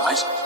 I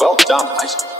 Well done, mate.